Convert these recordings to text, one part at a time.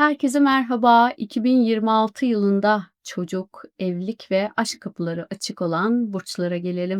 Herkese merhaba. 2026 yılında çocuk, evlilik ve aşk kapıları açık olan burçlara gelelim.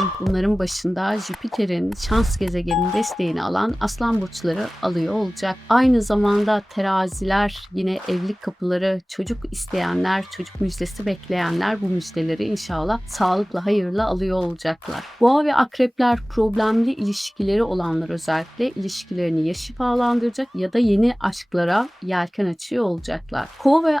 Bunların başında Jüpiter'in şans gezegenin desteğini alan aslan burçları alıyor olacak. Aynı zamanda teraziler yine evlilik kapıları, çocuk isteyenler, çocuk müjdesi bekleyenler bu müjdeleri inşallah sağlıkla, hayırla alıyor olacaklar. Boğa ve akrepler problemli ilişkileri olanlar özellikle ilişkilerini ya şifalandıracak ya da yeni aşklara yelken açıyor olacaklar. Kova ve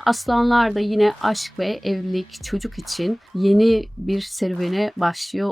aslanlar da yine aşk ve evlilik, çocuk için yeni bir serüvene başlıyor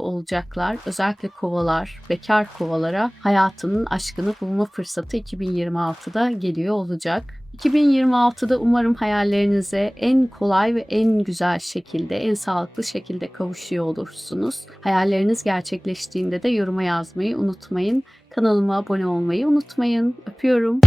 olacaklar. Özellikle kovalar, bekar kovalara hayatının aşkını bulma fırsatı 2026'da geliyor olacak. 2026'da umarım hayallerinize en kolay ve en güzel şekilde, en sağlıklı şekilde kavuşuyor olursunuz. Hayalleriniz gerçekleştiğinde de yoruma yazmayı unutmayın. Kanalıma abone olmayı unutmayın. Öpüyorum.